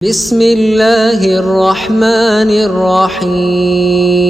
بسم الله الرحمن الرحيم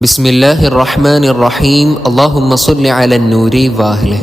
بسم الله الرحمن الرحيم اللهم صل على النوري واهله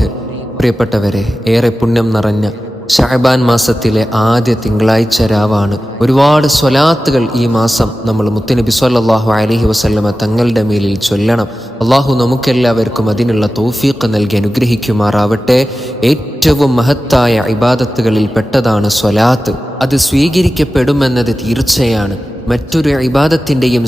പ്രിയപ്പെട്ടവരെ ഏറെ പുണ്യം നിറഞ്ഞ ഷഹബാൻ മാസത്തിലെ ആദ്യ തിങ്കളാഴ്ച രാവാണ്. ഒരുപാട് സ്വലാത്തുകൾ ഈ മാസം നമ്മൾ മുത്തുനബി സല്ലാഹു അലഹി വസല്ലമ തങ്ങളുടെ മേലിൽ ചൊല്ലണം. അള്ളാഹു നമുക്കെല്ലാവർക്കും അതിനുള്ള തൗഫീഖ് നൽകി അനുഗ്രഹിക്കുമാറാവട്ടെ. ഏറ്റവും മഹത്തായ ഇബാദത്തുകളിൽ പെട്ടതാണ് സ്വലാത്ത്. അത് സ്വീകരിക്കപ്പെടുമെന്നത് തീർച്ചയാണ്. മറ്റൊരു ഇബാദത്തിന്റെയും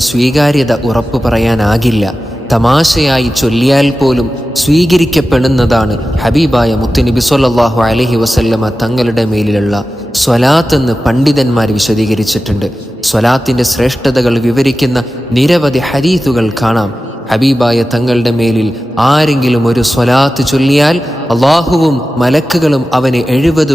സ്വീകാര്യത ഉറപ്പു പറയാനാകില്ല. തമാശയായി ചൊല്ലിയാൽ പോലും സ്വീകരിക്കപ്പെടുന്നതാണ് ഹബീബായ മുത്തുനബി സൊല്ലാഹു അലഹി വസല്ലമ തങ്ങളുടെ മേലിലുള്ള സ്വലാത്ത് എന്ന് പണ്ഡിതന്മാർ വിശദീകരിച്ചിട്ടുണ്ട്. സ്വലാത്തിന്റെ ശ്രേഷ്ഠതകൾ വിവരിക്കുന്ന നിരവധി ഹരീതുകൾ കാണാം. ഹബീബായ തങ്ങളുടെ മേലിൽ ആരെങ്കിലും ഒരു സ്വലാത്ത് ചൊല്ലിയാൽ അള്ളാഹുവും മലക്കുകളും അവനെ എഴുപത്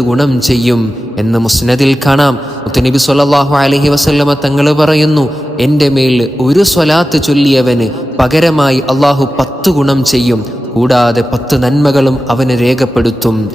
ഗുണം ചെയ്യും എന്ന് മുസ്നദിൽ കാണാം. മുത്തനബി സൊല്ലാഹു അലഹി വസല്ലമ തങ്ങൾ പറയുന്നു എന്റെ മേൽ ഒരു സ്വലാത്ത് ചൊല്ലിയവന് പകരമായി അള്ളാഹു പത്ത് ഗുണം ചെയ്യും. കൂടാതെ പത്ത് നന്മകളും അവന് രേഖപ്പെടുത്തും.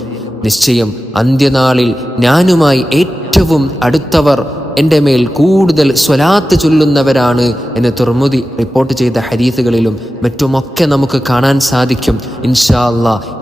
നിശ്ചയം അന്ത്യനാളിൽ ഞാനുമായി ഏറ്റവും അടുത്തവർ എന്റെ മേൽ കൂടുതൽ സ്വലാത്ത് ചൊല്ലുന്നവരാണ് എന്ന് തുറമുതി റിപ്പോർട്ട് ചെയ്ത ഹരീസുകളിലും മറ്റുമൊക്കെ നമുക്ക് കാണാൻ സാധിക്കും. ഇൻഷാ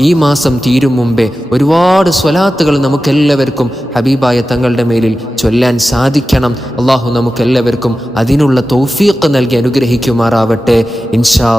ഈ മാസം തീരും മുമ്പേ ഒരുപാട് സ്വലാത്തുകൾ നമുക്കെല്ലാവർക്കും ഹബീബായ തങ്ങളുടെ മേലിൽ ചൊല്ലാൻ സാധിക്കണം. അള്ളാഹു നമുക്കെല്ലാവർക്കും അതിനുള്ള തൗഫീഖ് നൽകി അനുഗ്രഹിക്കുമാറാവട്ടെ. ഇൻഷാ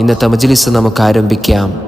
ഇന്നത്തെ മജ്ലിസ് നമുക്ക് ആരംഭിക്കാം.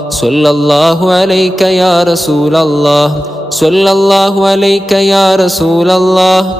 സല്ലല്ലാഹു അലൈക യാ റസൂലല്ലാഹ് സല്ലല്ലാഹു അലൈക യാ റസൂലല്ലാഹ്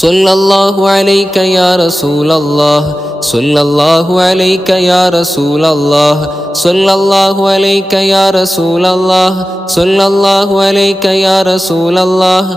സല്ലല്ലാഹു അലൈക യാ റസൂലല്ലാഹ് സല്ലല്ലാഹു അലൈക യാ റസൂലല്ലാഹ് സല്ലല്ലാഹു അലൈക യാ റസൂലല്ലാഹ് സല്ലല്ലാഹു അലൈക യാ റസൂലല്ലാഹ്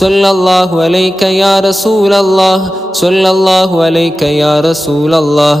சொல்லல்லாஹு அலைக்க யா ரசூல் அல்லாஹ் சொல்லல்லாஹு அலைக்க யா ரசூல் அல்லாஹ்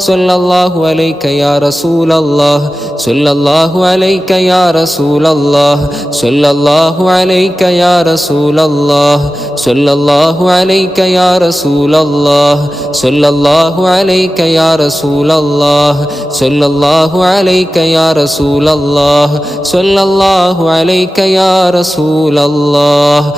صلى الله عليك يا رسول الله صلى الله عليك يا رسول الله صلى الله عليك يا رسول الله صلى الله عليك يا رسول الله صلى الله عليك يا رسول الله صلى الله عليك يا رسول الله صلى الله عليك يا رسول الله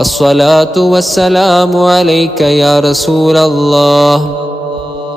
الصلاة والسلام عليك يا رسول الله.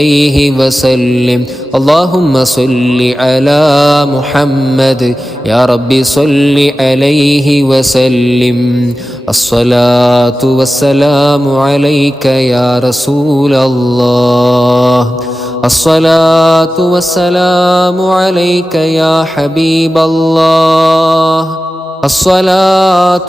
عليه وسلم. اللهم صل على محمد. يا رب صل عليه وسلم. الصلاة والسلام عليك يا رسول الله. الصلاة والسلام عليك يا حبيب الله. الصلاة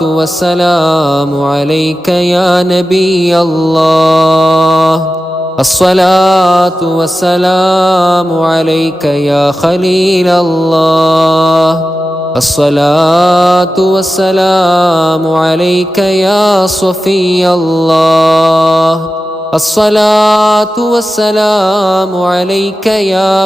والسلام عليك يا نبي الله. الصلاة والسلام عليك يا خليل الله. الصلاة والسلام عليك يا صفي الله. الصلاة والسلام عليك يا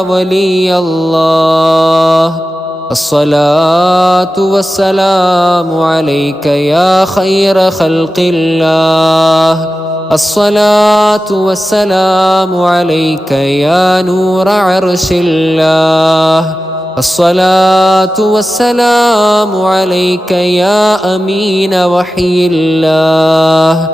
ولي الله. الصلاة والسلام عليك يا خير خلق الله. الصلاة والسلام عليك يا نور عرش الله. الصلاة والسلام عليك يا أمين وحي الله.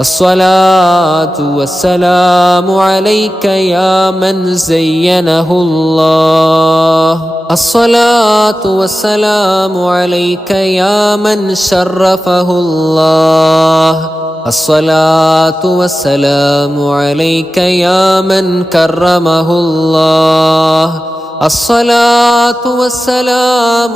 الصلاة والسلام عليك يا من زينه الله. الصلاة والسلام عليك يا من شرفه الله. الصلاة والسلام عليك يا من كرمه الله. الصلاة والسلام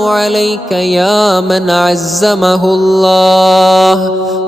عليك يا من عزمه الله.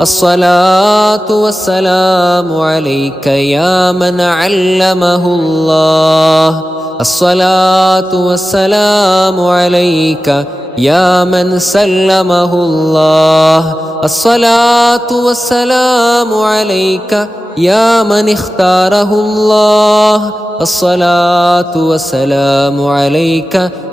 الصلاة والسلام عليك يا من علمه الله. الصلاة والسلام عليك يا من سلمه الله. الصلاة والسلام عليك يا من اختاره الله. الصلاة والسلام عليك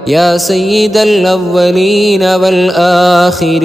يا سيد الأولين والآخرين.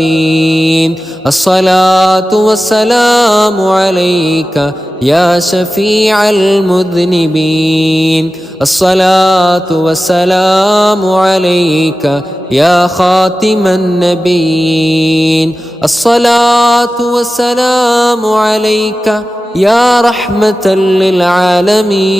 الصلاة والسلام عليك يا شفيع المذنبين. الصلاة والسلام عليك يا خاتم النبيين. الصلاة والسلام عليك يا رحمة للعالمين.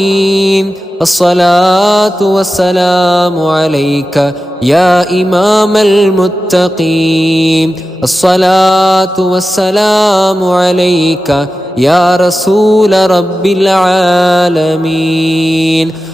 الصلاة والسلام عليك يا إمام المتقين. الصلاة والسلام عليك يا رسول رب العالمين.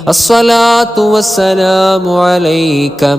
الصلاة والسلام عليك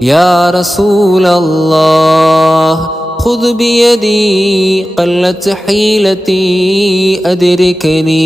يا رسول الله خذ بيدي قلت حيلتي أدركني.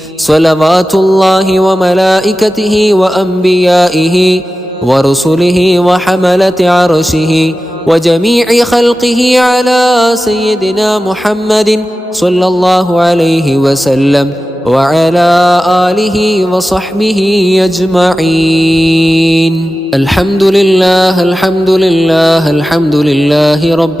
صلوات الله وملائكته وأنبيائه ورسله وحملة عرشه وجميع خلقه على سيدنا محمد صلى الله عليه وسلم. وعلى آله وصحبه أجمعين الحمد لله الحمد لله الحمد لله رب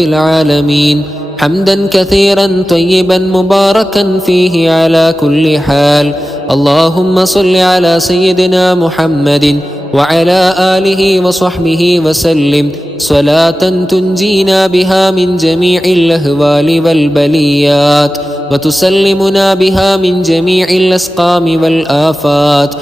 العالمين. حمدا كثيرا طيبا مباركا فيه على كل حال. اللهم صل على سيدنا محمد وعلى آله وصحبه وسلم. صلاة تنجينا بها من جميع الأهوال والبليات. وتسلمنا بها من جميع الأسقام والآفات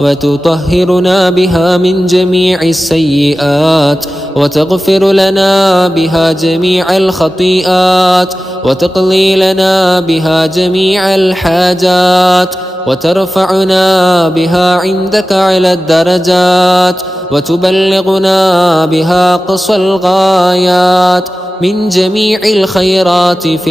وتطهرنا بها من جميع السيئات وتغفر لنا بها جميع الخطيئات وتقضي لنا بها جميع الحاجات وترفعنا بها عندك على الدرجات وتبلغنا بها قصى الغايات من جميع الخيرات في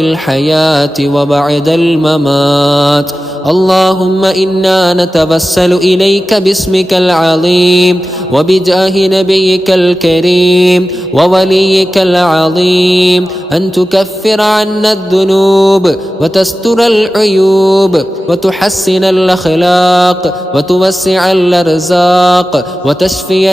الحياة وبعد الممات. اللهم إنا نتوسل إليك باسمك العظيم وبجاه نبيك الكريم ووليك العظيم أن تكفر عنا الذنوب وتستر العيوب وتحسن الأخلاق وتوسع الأرزاق وتشفي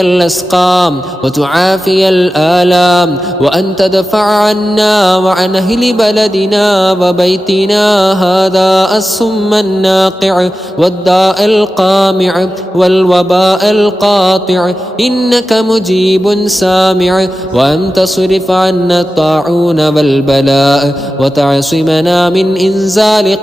الأسقام وتعافي الآلام وأن تدفع عنا وعن أهل بلدنا وبيتنا هذا السم الناقع والداء القامع والوباء القاطع إنك مجيب سامع وأن تصرف عنا الطاعون والبلاء وتعصمنا من إنزال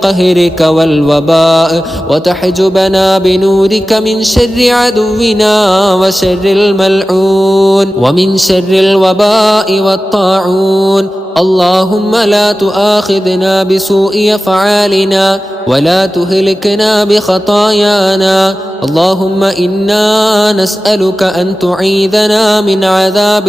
قهرك والوباء وتحجبنا بنورك من شر عدونا وشر الملعون ومن شر الوباء والطاعون اللهم لا تؤاخذنا بسوء أفعالنا ولا تهلكنا بخطايانا. اللهم إنا نسألك أن تعيذنا من عذاب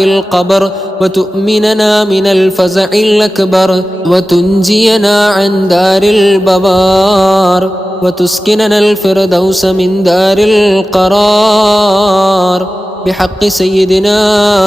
القبر وتؤمننا من الفزع الأكبر وتنجينا عن دار البوار وتسكننا الفردوس من دار القرار. بحق سيدنا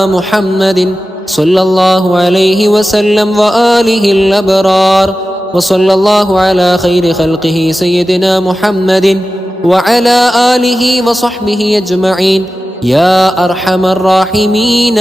محمد صلى الله عليه وسلم وآله الأبرار وصلى الله على خير خلقه سيدنا محمد وعلى آله وصحبه أجمعين. يا أرحم الراحمين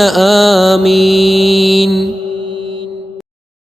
آمين.